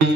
બોલિયા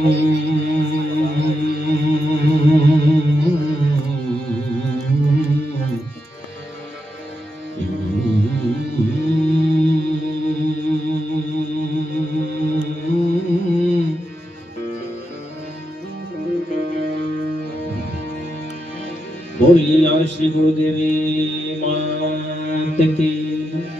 શ્રી ગુરુદેવી માત કી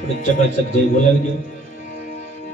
થોડીક ચકાચક જય બોલાવી દો.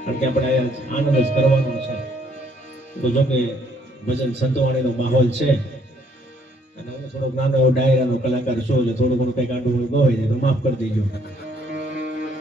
કારણ કે આપણે આનંદ કરવાનો છે. તો જો કે ભજન સંતવાણીનો માહોલ છે. અને હું થોડોક નાનો ડાયરાનો કલાકાર છું એટલે થોડું ઘણું કંઈક આંડું હોય જાય તો માફ કરી દેજો.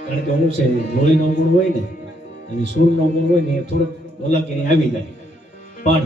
કારણ કે હું છે, લોહીનો ગુણ હોય ને, અને સૂરનો ગુણ હોય ને, એ થોડોક અલગ એની આવી જાય. પણ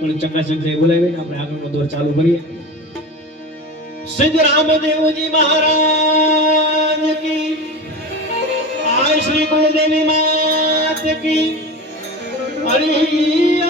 થોડી ચકાચક જય બોલાવીને આપણે આગળનો દોર ચાલુ કરીએ. સિદ્ધ રામદેવજી મહારાજ કી, આ શ્રી કુળદેવી માત કી પાર્વતી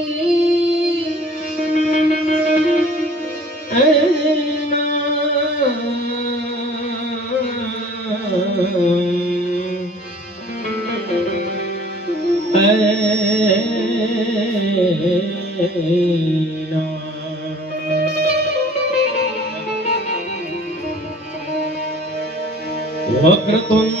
વક્રતુંડ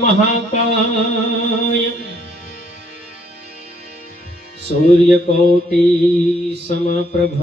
મહાકાય સૂર્યકોટિ સમપ્રભ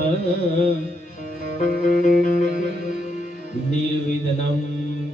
નિર્વિઘ્नं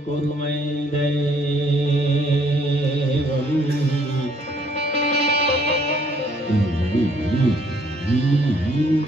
કુરુ મે દેવમ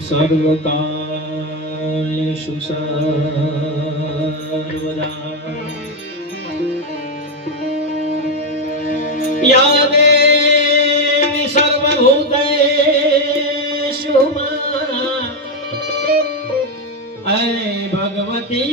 સર્વકાર્યેષુ સર્વદા या देवी सर्वभूतेषु मा- अये भगवती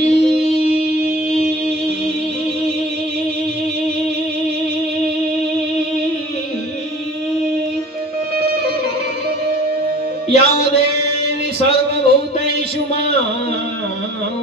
या देवी सर्वभूतेषु मां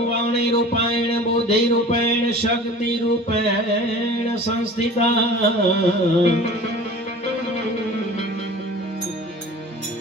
वाणीरूपेण बुद्धिरूपेण शक्तिरूपेण संस्थिता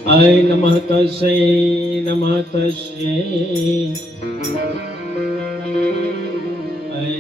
अय नमः तस्यै नमः तस्यै अय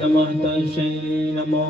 नमः तस्यै नमो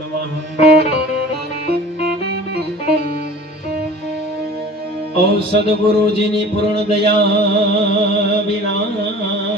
नमः ઓ સદગુરુજીની પૂર્ણ દયા વિના આય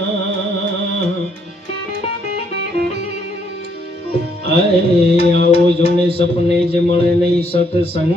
આવો જોને સપને જ મળે નહીં સત્સંગ.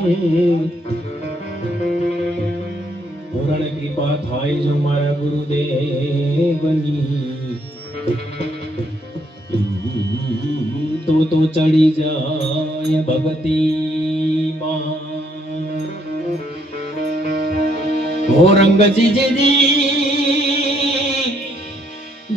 પૂરણ કૃપા થાય જો મારા ગુરુદેવની તો તો ચડી જાય ભગતીમાં ઓ રંગ જી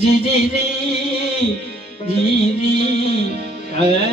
જી જી જી. જી જી. જી. અય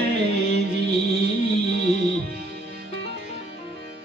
જી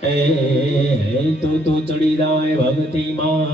એ તો તો ચડી જાય ભક્તિ માં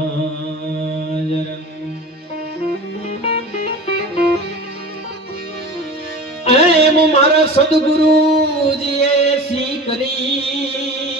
એમ મારા સદગુરુજીએ સી કરી?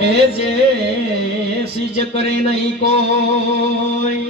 એ જે સિજ કરે નહીં કોઈ.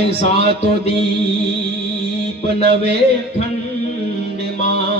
એસા તો દીપ નવે ખંડમાં.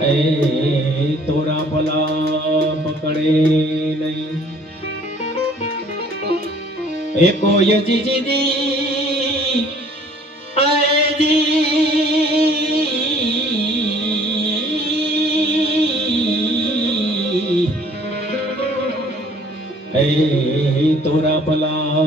એ તોરા ભલા પકડે નહીં. એ કોઈ જીજી દી, આય દી ભલા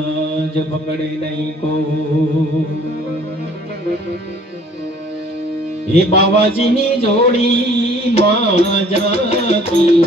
જ બગડે નહીં કો. એ બાવાજીની જોડી માં જાતી.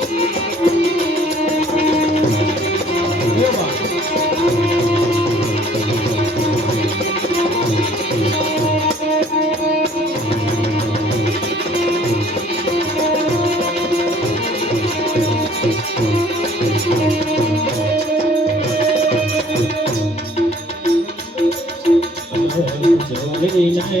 જોગરીને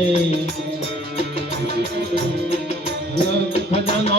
ભજનો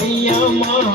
જીરયમાં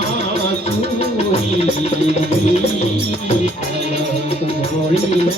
સુરી ભોળીને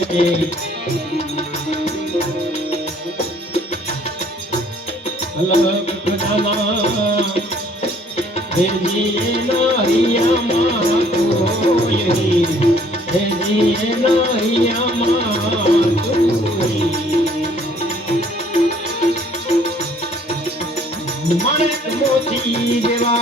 કરી દેવા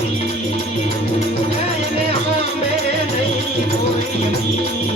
Thank you. can be.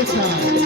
Outside.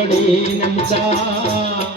પકડીનતા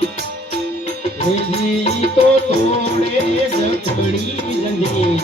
હેજી તો તોડે જકડી જંદી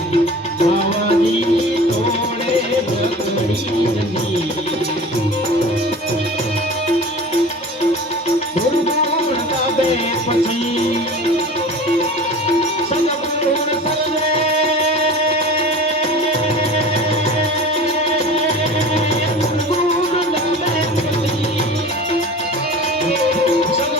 બાવાજી તોડે જકડી જંદી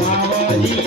बाबाजी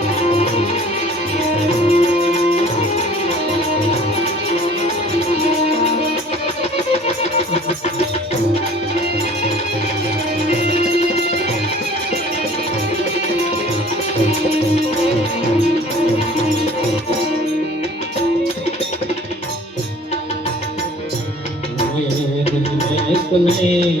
ને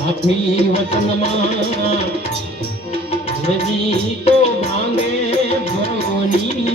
આપી વતનમાં હજી તો ભાંગે ભગોની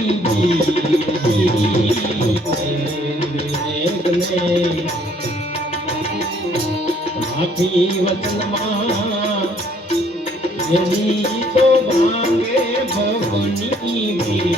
આપી વતનમાં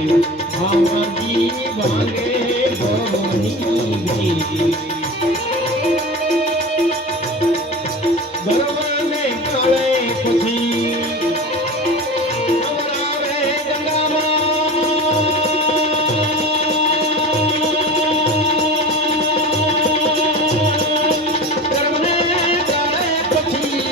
ભવની ભાગે ભવની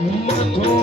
Matou.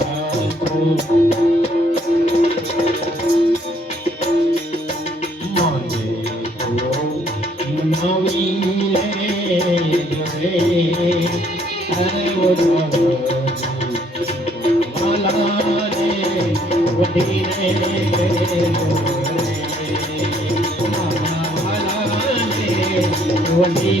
વડીને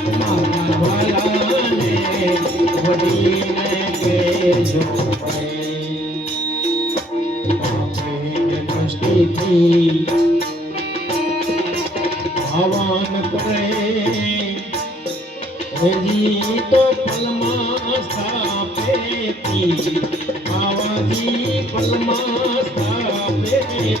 પલમાં સ્થાપેતી બાવાજી પલમાં સ્થાપેતી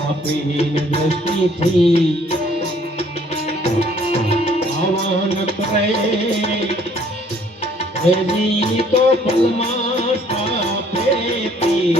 આપેન દ્રષ્ટિથી આવાન કરે હજી તો પલમાં સ્થાપેતી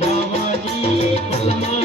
બાવાજી પલમાં